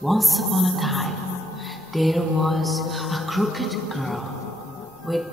Once upon a time, there was a crooked girl with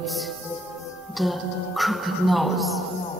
the crooked nose,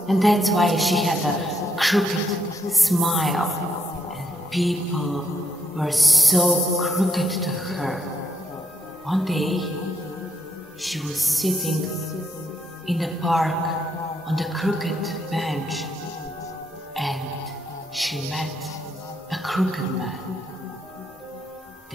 and that's why she had a crooked smile, and people were so crooked to her. One day, she was sitting in the park on the crooked bench, and she met a crooked man.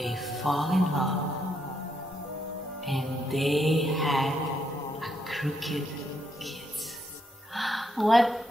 They fall in love, and they had a crooked kiss. What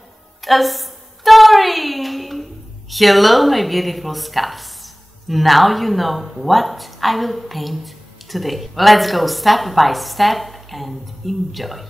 a story! Hello, my beautiful skulls. Now you know what I will paint today. Let's go step by step and enjoy.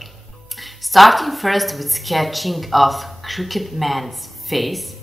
Starting first with sketching of Crooked Man's face,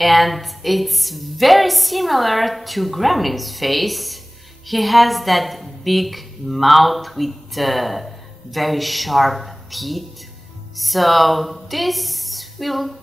and it's very similar to Gremlin's face. He has that big mouth with uh, very sharp teeth, so this will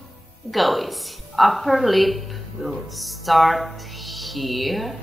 go easy. Upper lip will start here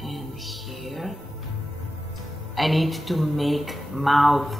and here. I need to make mouth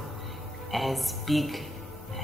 as big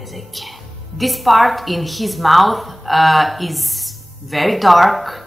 as I can. This part in his mouth uh, is very dark,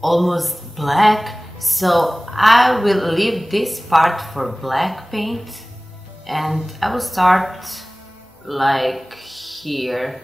almost black, so I will leave this part for black paint and I will start like here,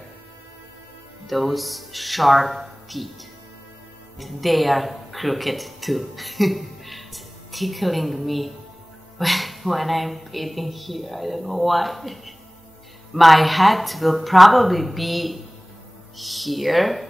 those sharp teeth. They are crooked too. It's tickling me when I'm painting here, I don't know why. My hat will probably be here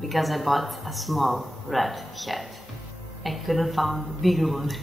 because I bought a small red hat. I couldn't find a bigger one.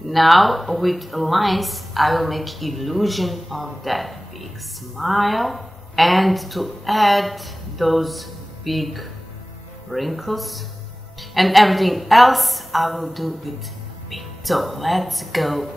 Now with lines I will make illusion of that big smile and to add those big wrinkles and everything else I will do with paint. So let's go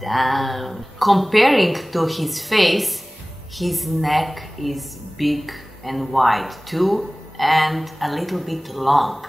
down. Comparing to his face, his neck is big and wide too and a little bit long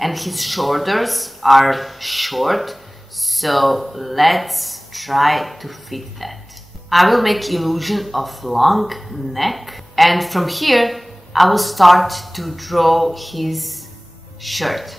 and his shoulders are short so let's try to fit that. I will make illusion of long neck and from here I will start to draw his shirt.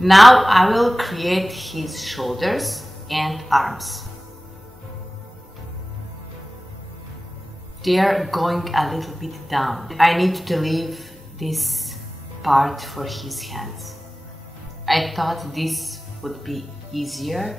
Now I will create his shoulders and arms. They are going a little bit down. I need to leave this part for his hands. I thought this would be easier,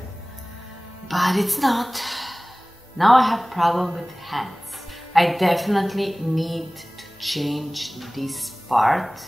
but it's not. Now I have problem with hands. I definitely need to change this part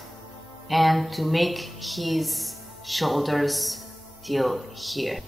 and to make his shoulders till here.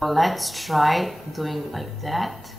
Let's try doing like that.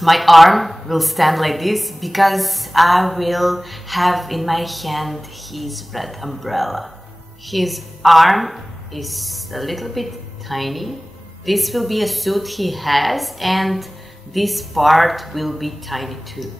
My arm will stand like this because I will have in my hand his red umbrella. His arm is a little bit tiny. This will be a suit he has and this part will be tiny too.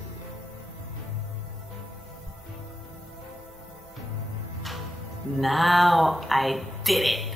Now I did it!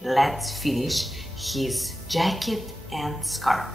Let's finish his jacket and scarf.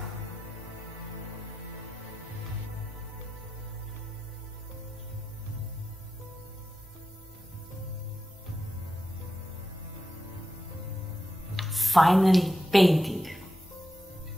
Finally painting.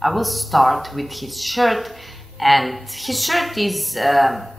I will start with his shirt and his shirt is uh,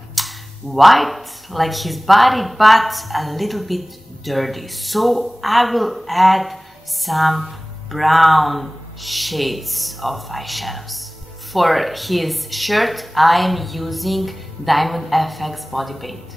white like his body but a little bit dirty. So I will add some brown shades of eyeshadows. For his shirt I am using Diamond FX body paint.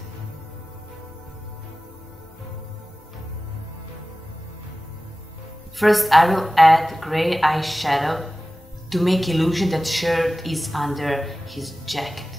First I will add gray eyeshadow to make illusion that shirt is under his jacket.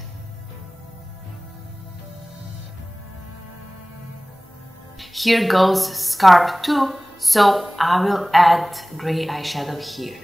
Here goes scarf 2, so I will add gray eyeshadow here.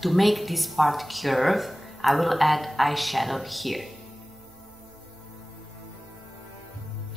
To make this part curve, I will add eyeshadow here.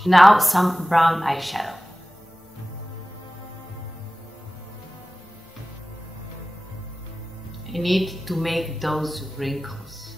Now some brown eyeshadow. I need to make those wrinkles.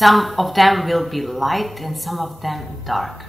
Some of them will be light and some of them dark.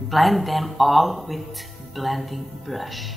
Blend them all with blending brush.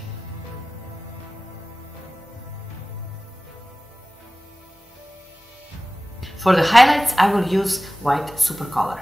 For the highlights I will use white super color.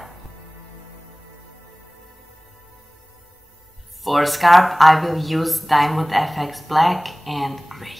For scarf I will use Diamond FX black and gray.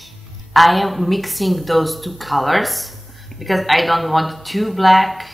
I am mixing those two colors because I don't want too black.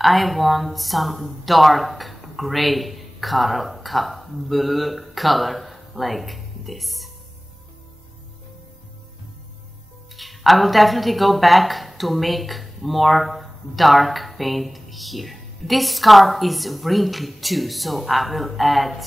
I want some dark gray color, color like this. I will definitely go back to make more dark paint here. This scarf is wrinkly too, so I will add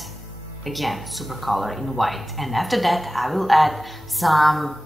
again super color in white and after that I will add some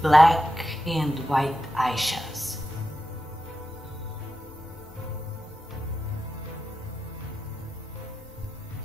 black and white eyeshadows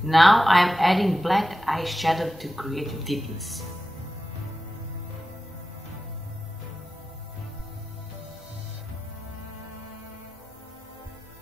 now I'm adding black eyeshadow to create deepness.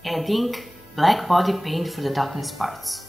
Adding black body paint for the darkness parts.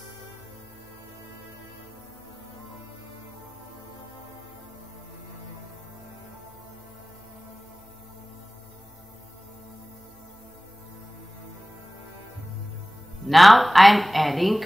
Now I'm adding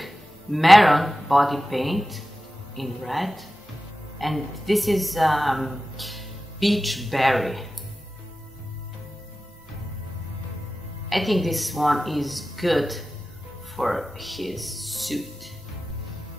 maroon body paint in red and this is um, peach berry. I think this one is good for his suit.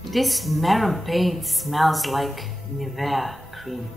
This maroon paint smells like Nivea cream.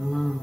Mm.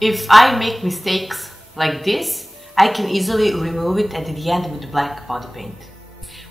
If I make mistakes like this, I can easily remove it at the end with black body paint.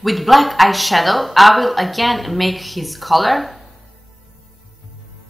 With black eyeshadow, I will again make his color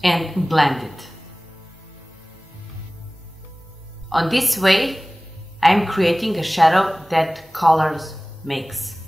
and blend it. On this way, I'm creating a shadow that colors makes.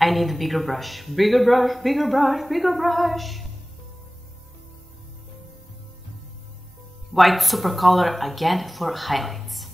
I need a bigger brush. Bigger brush, bigger brush, bigger brush. white super color again for highlights.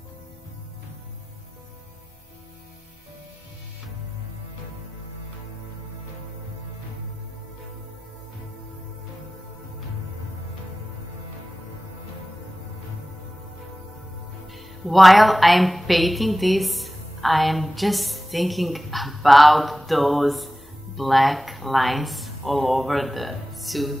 While I'm painting this, I'm just thinking about those black lines all over the suit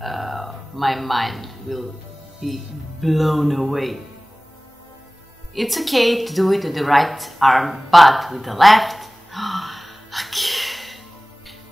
uh, my mind will be blown away. It's okay to do it with the right arm, but with the left, okay.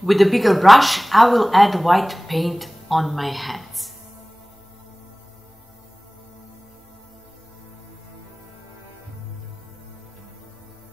With a bigger brush, I will add white paint on my hands.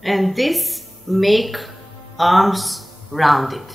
And this make arms rounded.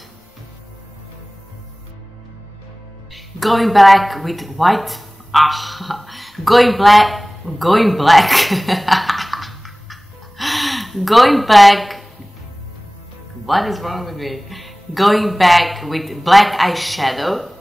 going black with white? Ah, going black going black. Going back. What is wrong with me? Going back with black eyeshadow.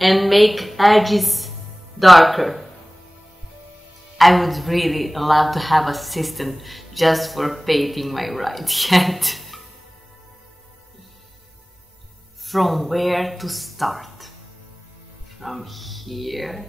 And make edges darker I would really love to have a system just for painting my right hand from where to start. From here.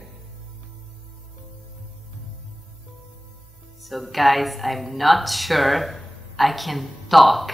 So guys, I'm not sure I can talk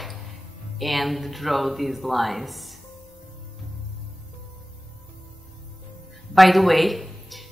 and draw these lines. By the way,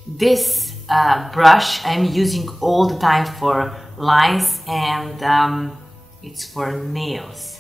this uh, brush I'm using all the time for lines and um, it's for nails.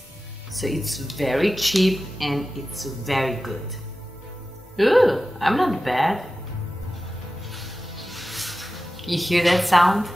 So it's very cheap and it's very good. Ooh, I'm not bad. You hear that sound?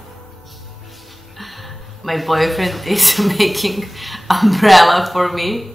My boyfriend is making umbrella for me.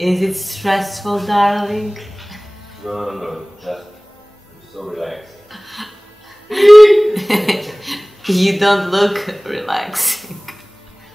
Is it stressful, darling? No, no, no, just I'm so relaxed. you don't look relaxing.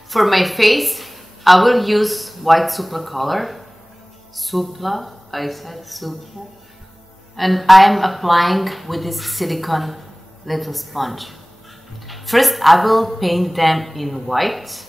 For my face, I will use white Supla color. Supla, I said Supla. And I'm applying with this silicone little sponge. First, I will paint them in white.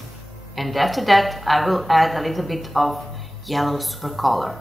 And after that, I will add a little bit of yellow super color.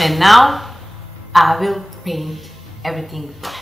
And now I will paint everything black.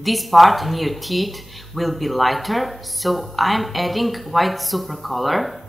This part near teeth will be lighter, so I'm adding white super color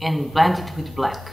and blend it with black.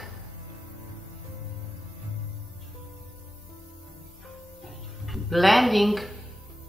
Blending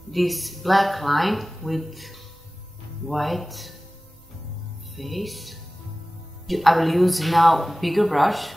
this black line with white face. I will use now bigger brush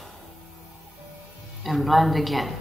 and blend again.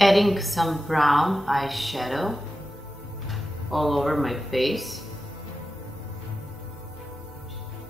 Adding some brown eyeshadow all over my face.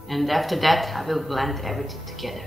And after that, I will blend everything together.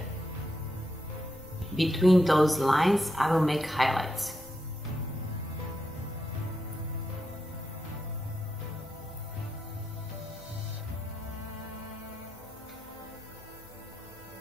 Between those lines, I will make highlights.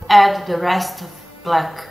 Add the rest of black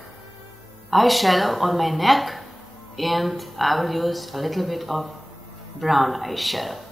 eyeshadow on my neck and I will use a little bit of brown eyeshadow.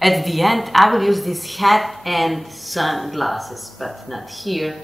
At the end, I will use this hat and sunglasses, but not here.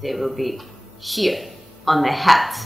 They will be here on the hat.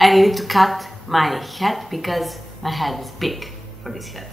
I need to cut my hat because my head is big for this hat.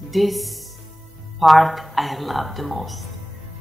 This part I love the most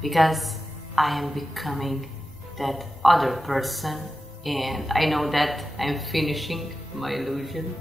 because I am becoming that other person and I know that I'm finishing my illusion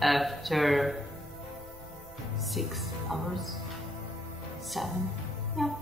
after six hours, seven, yeah.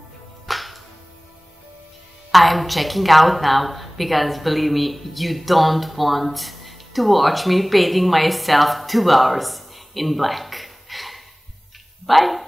I'm checking out now because believe me, you don't want to watch me painting myself two hours in black. Bye!